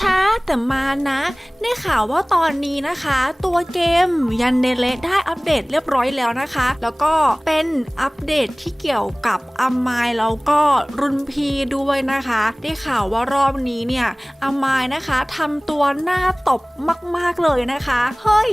ช้าแต่มานะได้ข่าวว่าตอนนี้นะคะ ตัวเกมยันเดเลได้อัปเดตเรียบร้อยแล้วนะคะ แล้วก็เป็นอัปเดตที่เกี่ยวกับอัมไมล์แล้วก็รุ่นพีด้วยนะคะได้ข่าวว่ารอบนี้เนี่ยอัมไมล์นะคะทำตัวหน้าตบมาก ๆเลยนะคะเฮ้ย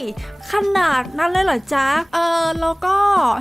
ขนาดนั้นเลยเหรอจ๊ะเออแล้วก็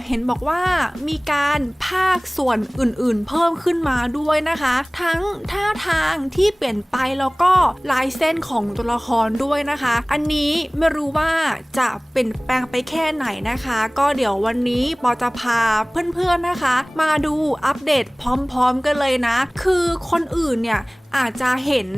เห็นบอกว่ามีการภาคส่วนอื่นๆ เพิ่มขึ้นมาด้วยนะคะ ทั้งท่าทางที่เปลี่ยนไปแล้วก็ลายเส้นของตัวละครด้วยนะคะ อันนี้ไม่รู้ว่าจะเปลี่ยนแปลงไปแค่ไหนนะคะ ก็เดี๋ยววันนี้ปอจะพาเพื่อนๆนะคะ มาดูอัปเดตพร้อมๆกันเลยนะ คือคนอื่นเนี่ยอาจจะเห็น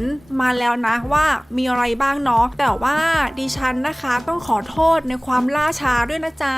มาแล้วนะว่ามีอะไรบ้างเนาะแต่ว่าดิฉันนะคะต้องขอโทษในความล่าช้าด้วยนะจ๊ะ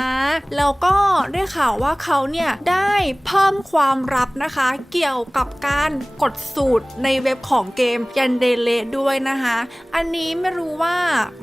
แล้วก็ได้ข่าวว่าเขาเนี่ยได้เพิ่มความลับนะคะ เกี่ยวกับการกดสูตรในเว็บของเกมยันเดเลด้วยนะคะ อันนี้ไม่รู้ว่า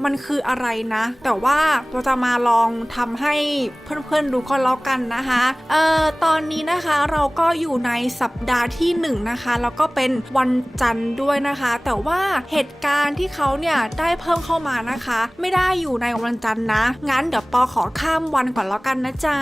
มันคืออะไรนะ แต่ว่าเราจะมาลองทำให้เพื่อนๆดูก็แล้วกันนะคะเอ่อตอนนี้นะคะเราก็อยู่ในสัปดาห์ที่หนึ่งนะคะแล้วก็เป็นวันจันทร์ด้วยนะคะ แต่ว่าเหตุการณ์ที่เขาเนี่ยได้เพิ่มเข้ามานะคะ ไม่ได้อยู่ในวันจันทร์นะ งั้นเดี๋ยวปอขอข้ามวันก่อนแล้วกันนะจ๊ะ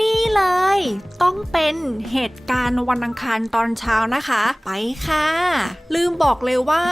นี่เลย ต้องเป็นเหตุการณ์วันอังคารตอนเช้านะคะ ไปค่ะ ลืมบอกเลยว่า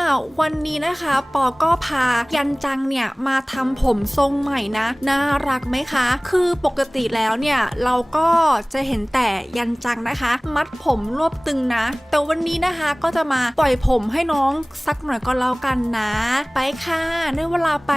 วันนี้นะคะ ปอก็พายันจังเนี่ยมาทำผมทรงใหม่นะ น่ารักไหมคะ คือปกติแล้วเนี่ยเราก็จะเห็นแต่ยันจังนะคะ มัดผมรวบตึงนะ แต่วันนี้นะคะก็จะมาปล่อยผมให้น้องสักหน่อยก็แล้วกันนะ ไปค่ะได้เวลาไป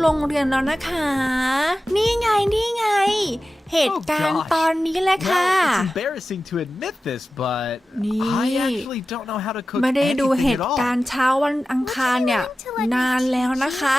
โรงเรียนแล้วนะคะ นี่ไงนี่ไง เหตุการณ์ Oh, gosh. ตอนนี้แหละค่ะ Well, it's embarrassing to admit this, but นี่ I actually don't know how to cook ไม่ได้ดู anything เห at ตุ all. การณ์เช้าวันอังคารเนี่ย นานแล้วนะคะ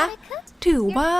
ถือว่า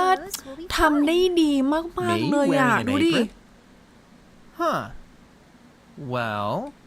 ทำได้ดีมาก ๆ เลยอะ wearing an ดูดิ apron? Huh. Well, I'm trying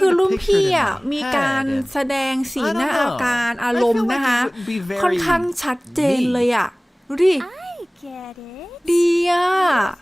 คือ to รุ่น picture พี่ it in อะ my มีการ head, and แสดงสี I don't หน้า know. อาการอารม I ณ์ feel like นะคะ it wouldn't be very ค่อนข้างชัดเจนเลยอะ ดูดิ I get it. ดีอะ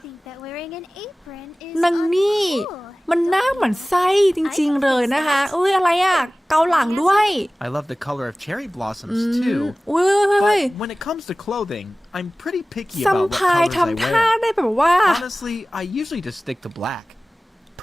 I think that wearing an apron is นางนี่ uncool. มันหน้าเหมือนไส้จริงๆเลยนะคะอุ้ยอะไรอะ เกาหลังด้วย I love the color of cherry อื blossoms ม too. อุ้ยเฮ้ย But when it comes to clothing, I'm pretty picky ซัม about what พาย colors I ทำท่า wear. ได้แบบว่า Honestly, I usually just stick to black.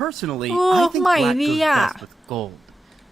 Personally, Oh, I think my black goes dear. best with gold.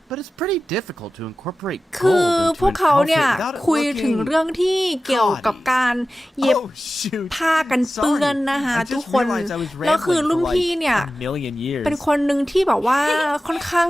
But it's pretty difficult to incorporate คือ gold พว into ก an เขาเนี่ย outfit without it คุยถึง looking เรื่องที่เกี่ยวกับการเย็บ Oh shoot. ผ้ากันเปื้อนนะคะ Sorry. I ทุก just คน realized I was แล้วคือ rambling รุ่น for พี่ like เนี่ย a million years. เป็นคนหนึ่งที่แบบว่าค่อนข้าง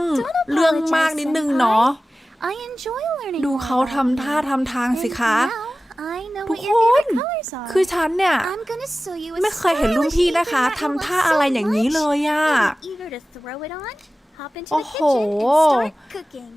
เรื่องมากนิดนึงเนาะ I enjoy learning ดู more เขา about ทำท่า you. ทำทางสิ And คะ now I know ทุก what ค your น favorite colors are. คือฉันเนี่ย I'm gonna sew you a ไม่เคยเห็นรุ่น stylish พี่นะคะ apron that you ทำ love ท่าอะไร so อย่างนี้ much. เลยอะ I'm eager to throw it on, hop into the Oh. kitchen, and start cooking.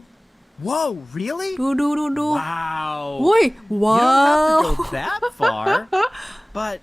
Whoa, really? ดูดูดูดู Wow. อุ้ย You ว้า don't ว have to go that far. but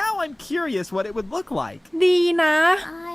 now I'm curious what it would look like. ดีนะ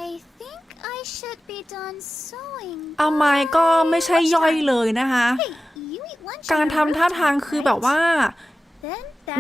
I think I should be done sewing. อาไมายก็ไม่ใช่ย่อยเลยนะคะ Hey, you eat lunch การ on a ทำท่าทาง rooftop, คือแบบว่า Then that's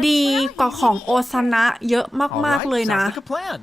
ดี where I'll กว่า hand ของ you the โอซา apron. นะเยอะมาก All ๆเลย right, นะ sounds like a plan.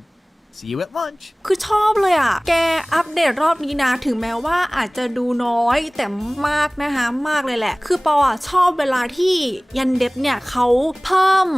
See you at lunch. คือชอบเลยอะ แกอัปเดตรอบนี้นะ ถึงแม้ว่าอาจจะดูน้อยแต่มากนะคะ มากเลยแหละ คือปออะชอบเวลาที่ยันเด็บเนี่ยเขาเพิ่ม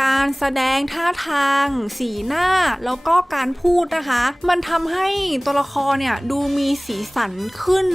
การแสดงท่าทาง สีหน้า แล้วก็การพูดนะคะ มันทำให้ตัวละครเนี่ยดูมีสีสันขึ้น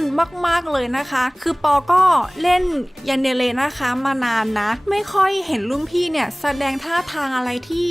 มาก ๆ เลยนะคะ คือปอก็เล่นยันเดเลนะคะมานานนะ ไม่ค่อยเห็นรุ่นพี่เนี่ยแสดงท่าทางอะไรที่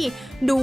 ดู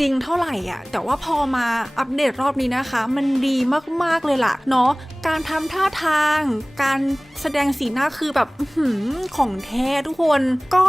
จริงเท่าไหร่อะ แต่ว่าพอมาอัปเดตรอบนี้นะคะ มันดีมากๆเลยล่ะเนาะ การทำท่าทาง การแสดงสีหน้าคือแบบอของแท้ทุกคน ก็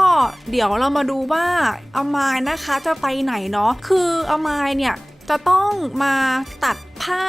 เดี๋ยวเรามาดูว่าอามายนะคะจะไปไหนเนาะ คืออามายเนี่ยจะต้องมาตัดผ้า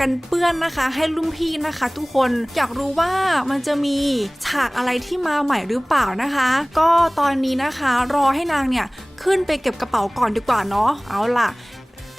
กันเปื้อนนะคะ ให้รุ่นพี่นะคะ ทุกคนอยากรู้ว่ามันจะมีฉากอะไรที่มาใหม่หรือเปล่านะคะ ก็ตอนนี้นะคะรอให้นางเนี่ยขึ้นไปเก็บกระเป๋าก่อนดีกว่าเนาะเอาล่ะ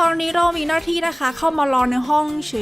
ตอนนี้เรามีหน้าที่นะคะ เข้ามารอในห้องเฉ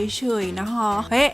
ยๆนะคะเฮ้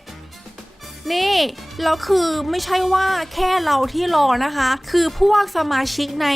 นี่แล้วคือไม่ใช่ว่าแค่เราที่รอนะคะ คือพวกสมาชิกใน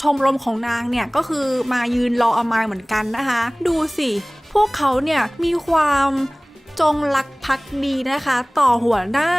ชมรมของนางเนี่ยก็คือมายืนรออามายเหมือนกันนะคะ ดูสิ พวกเขาเนี่ยมีความจงรักภักดีนะคะ ต่อหัวหน้า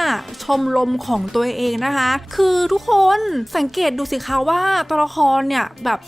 ชมรมของตัวเองนะคะ คือทุกคนสังเกตดูสิคะว่าตัวละครเนี่ยแบบ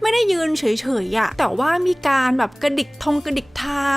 ไม่ได้ยืนเฉยๆอะแต่ว่ามีการแบบกระดิกทงกระดิกเท้า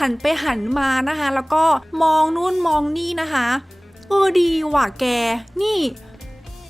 หันไปหันมานะคะ แล้วก็มองนู่นมองนี่นะคะเออดีว่ะแก นี่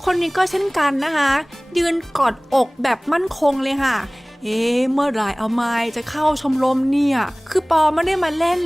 คนนี้ก็เช่นกันนะคะ ยืนกอดอกแบบมั่นคงเลยค่ะ เอ๊เมื่อไหรเอาไมายจะเข้าชมรมเนี่ย คือปอไม่ได้มาเล่น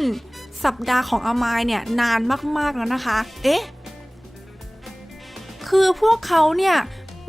สัปดาห์ของอามายเนี่ยนานมากๆแล้วนะคะ เอ๊ะ คือพวกเขาเนี่ย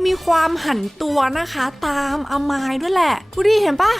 มีความหันตัวนะคะ ตามอามายด้วยแหละดูดิเห็นปะ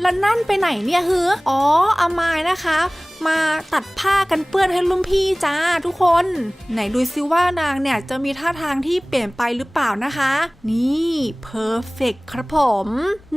แล้วนั่นไปไหนเนี่ยฮืออ๋ออามายนะคะ มาตัดผ้ากันเปื้อนให้รุ่นพี่จ้าทุกคน ไหนดูซิว่านางเนี่ยจะมีท่าทางที่เปลี่ยนไปหรือเปล่านะคะ นี่เพอร์เฟกครับผม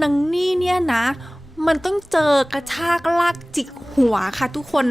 นางนี่เนี่ยนะ มันต้องเจอกระชากลากจิกหัวค่ะทุกคน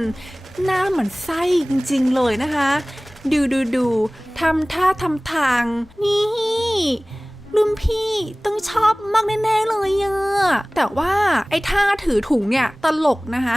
หน้าเหมือนไส้จริงๆเลยนะคะ ดูดูดูทำท่าทำทาง นี่รุ่นพี่ต้องชอบมากแน่ๆเลยอะแต่ว่าไอ้ท่าถือถุงเนี่ยตลกนะคะ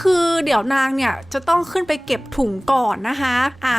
คือเดี๋ยวนางเนี่ยจะต้องขึ้นไปเก็บถุงก่อนนะคะ อะ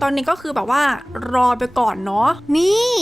ตอนนี้ก็คือแบบว่ารอไปก่อนเนาะ นี่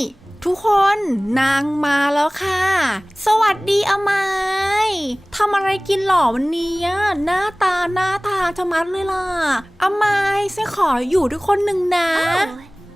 ทุกคนนางมาแล้วค่ะ สวัสดีอามายทำอะไรกินหล่อวันนี้หน้าตาหน้าทางจะมัดเลยล่ะอามายฉันขออยู่ด้วยคนหนึ่งนะ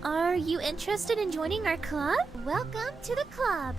Oh, are you interested in joining our club? Welcome to the club.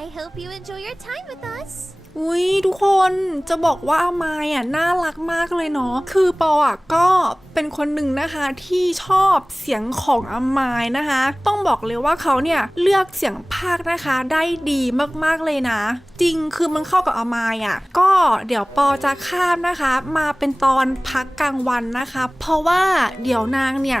I hope you enjoy your time with us. อุ้ยทุกคนจะบอกว่าอามายอะน่ารักมากเลยเนาะคือปออะก็เป็นคนหนึ่งนะคะที่ชอบเสียงของอามายนะคะ ต้องบอกเลยว่าเขาเนี่ยเลือกเสียงภาคนะคะได้ดีมากๆเลยนะ จริงคือมันเข้ากับอามายอะก็เดี๋ยวปอจะข้ามนะคะ มาเป็นตอนพักกลางวันนะคะ เพราะว่าเดี๋ยวนางเนี่ย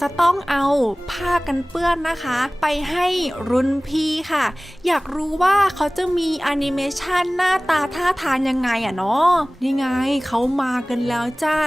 จะต้องเอาผ้ากันเปื้อนนะคะ ไปให้รุ่นพี่ค่ะ อยากรู้ว่าเขาจะมีแอนิเมชันหน้าตาท่าทางยังไงอะเนาะนี่ไงเขามากันแล้วจ้า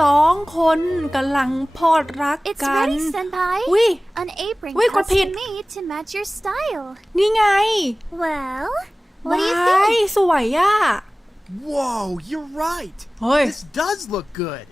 สองคนกำลังพอดรัก It's กัน ready, Senpai. วิ An apron Wait, got custom paid. made to match your style. นี่ไง Well, what do you ว้าย think? สวยอะ Whoa, you're right. Hey. This does look good.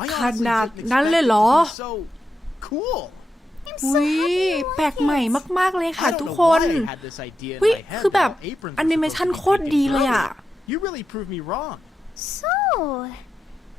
I honestly ขนาด didn't นั้น expect เลย it เหรอ to be so cool. I'm อุ้ so ย happy you แปลก like ใหม่ it. มาก ๆ เลยค่ะ I don't ทุก know คน why I had this idea in วิ my head คือแบบ that aprons แอ were นิเม supposed ชัน to be โคตรดีเลยอะ brilliant. You really proved me wrong. So,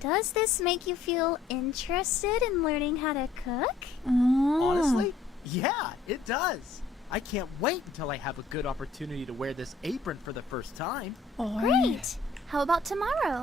does this make you feel interested in learning how to cook? อืม Honestly, yeah, it does. I can't wait until I have a good opportunity to wear this apron for the first time. โอ้ย Great. How about tomorrow?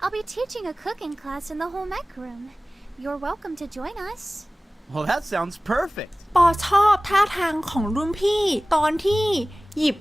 I'll be teaching a cooking class in the home ec room. You're welcome to join us. Well, that sounds perfect. ปอชอบท่าทางของรุ่นพี่ ตอนที่หยิบ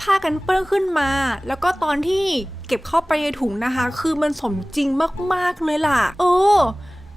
ผ้ากันเปื้อนขึ้นมา แล้วก็ตอนที่เก็บเข้าไปในถุงนะคะ คือมันสมจริงมากๆเลยล่ะ เออ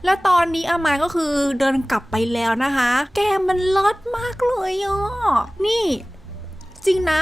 และตอนนี้อามายก็คือเดินกลับไปแล้วนะคะ แกมันเลิศมากเลยอะนี่ จริงนะ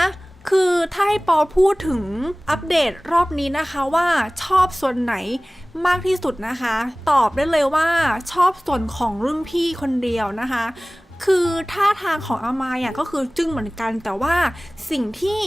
คือถ้าให้ปอพูดถึงอัปเดตรอบนี้นะคะว่าชอบส่วนไหนมากที่สุดนะคะ ตอบได้เลยว่าชอบส่วนของรุ่นพี่คนเดียวนะคะ คือท่าทางของอามายอะก็คือจึ้งเหมือนกัน แต่ว่าสิ่งที่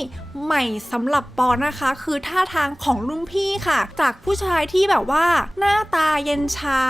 ใหม่สำหรับปอนะคะ คือท่าทางของรุ่นพี่ค่ะ จากผู้ชายที่แบบว่าหน้าตาเย็นชา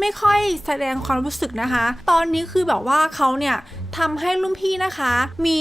ไม่ค่อยแสดงความรู้สึกนะคะ ตอนนี้คือแบบว่าเขาเนี่ยทำให้รุ่นพี่นะคะ มี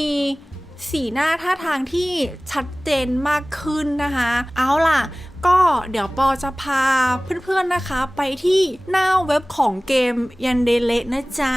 สีหน้าท่าทางที่ชัดเจนมากขึ้นนะคะ เอาล่ะ ก็เดี๋ยวปอจะพาเพื่อนๆนะคะไปที่หน้าเว็บของเกมยันเดเลนะจ๊ะ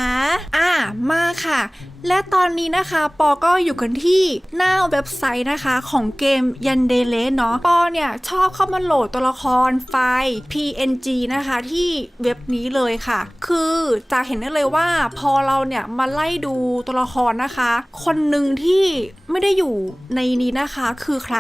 อะมาค่ะ และตอนนี้นะคะ ปอก็อยู่กันที่หน้าเว็บไซต์นะคะของเกมยันเดเลเนาะปอเนี่ยชอบเข้ามาโหลดตัวละครไฟล์ PNG นะคะที่เว็บนี้เลยค่ะ คือจะเห็นได้เลยว่าพอเราเนี่ยมาไล่ดูตัวละครนะคะ คนหนึ่งที่ไม่ได้อยู่ในนี้นะคะคือใคร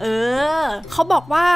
เออ เขาบอกว่า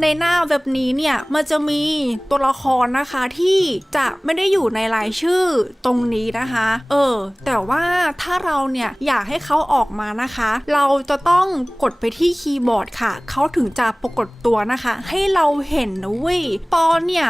ในหน้าเว็บนี้เนี่ยมันจะมีตัวละครนะคะที่จะไม่ได้อยู่ในรายชื่อตรงนี้นะคะ เออ แต่ว่าถ้าเราเนี่ยอยากให้เขาออกมานะคะ เราจะต้องกดไปที่คีย์บอร์ดค่ะ เขาถึงจะปรากฏตัวนะคะ ให้เราเห็นนะเว้ยปอนเนี่ย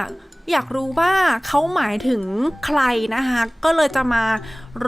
อยากรู้ว่าเขาหมายถึงใครนะคะ ก็เลยจะมา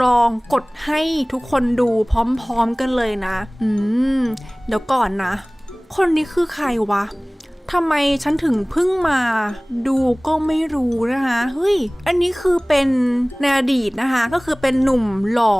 ลองกดให้ทุกคนดูพร้อมๆกันเลยนะ อืม เดี๋ยวก่อนนะ คนนี้คือใครวะ ทำไมฉันถึงเพิ่งมาดูก็ไม่รู้นะคะเฮ้ยอันนี้คือเป็นในอดีตนะคะ ก็คือเป็นหนุ่มหล่อ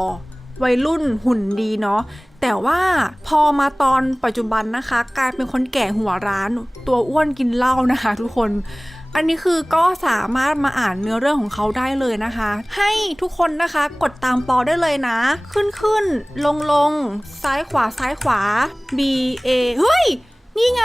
วัยรุ่นหุ่นดีเนาะแต่ว่าพอมาตอนปัจจุบันนะคะ กลายเป็นคนแก่หัวร้าน ตัวอ้วนกินเหล้านะคะ ทุกคนอันนี้คือก็สามารถมาอ่านเนื้อเรื่องของเขาได้เลยนะคะ ให้ทุกคนนะคะกดตามปอได้เลยนะ ขึ้นขึ้นลงลงซ้ายขวาซ้ายขวา B A เฮ้ย นี่ไง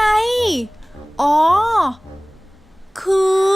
อ๋อ คือ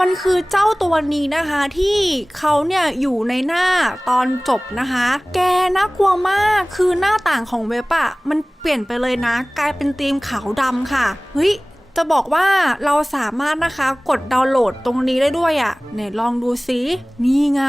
มันคือเจ้าตัวนี้นะคะ ที่เขาเนี่ยอยู่ในหน้าตอนจบนะคะ แกน่ากลัวมากคือหน้าต่างของเว็บอะมันเปลี่ยนไปเลยนะ กลายเป็นธีมขาวดำค่ะ เฮ้ยจะบอกว่าเราสามารถนะคะกดดาวน์โหลดตรงนี้ได้ด้วยอะ่ะเนี่ยลองดูสินี่ไง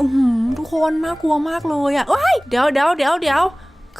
อือหือทุกคนน่ากลัวมากเลยอะ่ะเอ้ยเดี๋ยวเดี๋ยวเดี๋ยวเดี๋ยว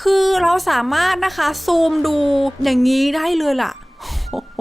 คือเราสามารถนะคะซูมดูอย่างนี้ได้เลยล่ะ โอ้โห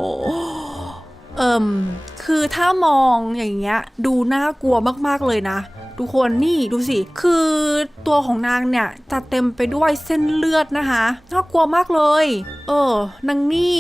เอิมคือถ้ามองอย่างเงี้ยดูน่ากลัวมากๆเลยนะทุกคนนี่ดูสิ คือตัวของนางเนี่ยจัดเต็มไปด้วยเส้นเลือดนะคะน่ากลัวมากเลย เออนางนี่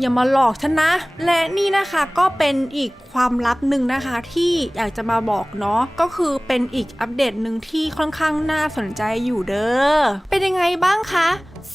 อย่ามาหลอกฉันนะ และนี่นะคะก็เป็นอีกความลับหนึ่งนะคะที่อยากจะมาบอกเนาะก็คือเป็นอีกอัปเดตหนึ่งที่ค่อนข้างน่าสนใจอยู่เด้อเป็นยังไงบ้างคะ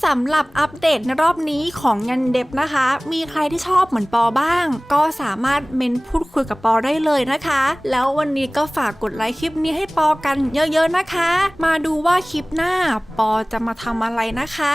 สำหรับอัปเดตในรอบนี้ของยันเด็บนะคะ มีใครที่ชอบเหมือนปอบ้าง ก็สามารถเมนพูดคุยกับปอได้เลยนะคะ แล้ววันนี้ก็ฝากกดไลค์คลิปนี้ให้ปอกันเยอะๆนะคะ มาดูว่าคลิปหน้าปอจะมาทำอะไรนะคะ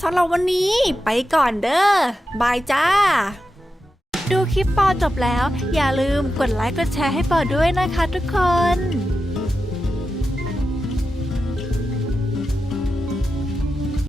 สำหรับวันนี้ไปก่อนเด้อบายจ้า ดูคลิปปอจบแล้ว อย่าลืมกดไลค์กดแชร์ให้ปอด้วยนะคะทุกคน